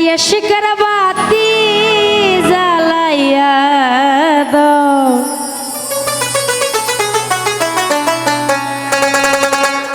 জ্বালাইয়া শিকার বাতি জ্বালাইয়া দ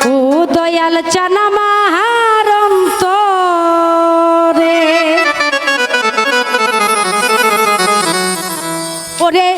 ও দয়াল চানামা ওরে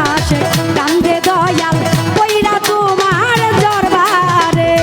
আসে কান্ধে দয়াল কইরা তোমার দরবারে।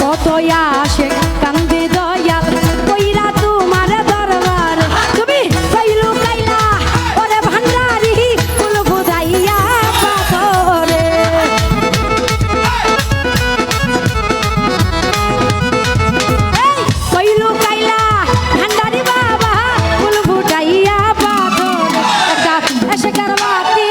কত আসে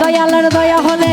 দয়ালের দয়া হলে